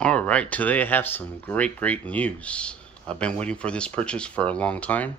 All right, today I have some great, great news. I've been waiting for this purchase for a long time.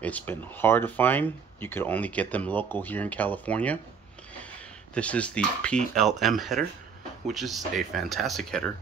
It's been hard to find. You could only get them local here in California. This is the PLM header, which is a fantastic header.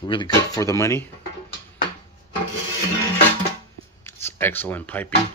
Really good for the money. It's excellent piping.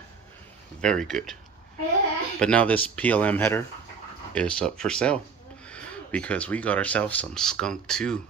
Very good. But now this PLM header is up for sale because we got ourselves some Skunk 2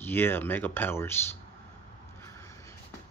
yeah, mega powers.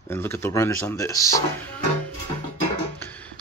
And look at the runners on this.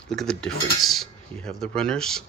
Look at the difference. You have the runners.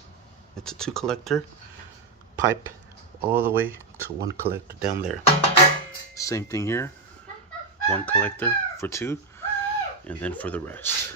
It's a two collector pipe all the way to one collector down there. Same thing here. One collector for two and then for the rest.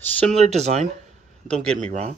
Similar design. Don't get me wrong.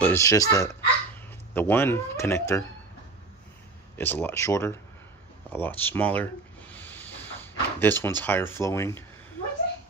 But it's just that the one connector is a lot shorter, a lot smaller. This one's higher flowing.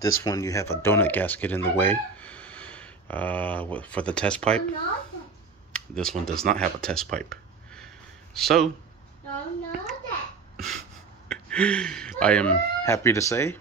This one you have a donut gasket in the way uh, for the test pipe. This one does not have a test pipe. So, I am happy to say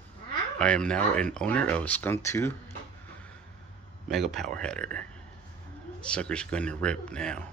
I am now an owner of Skunk 2 Mega Power Header. Sucker's gonna rip now.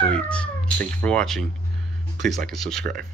Sweet. Thank you for watching. Please like and subscribe.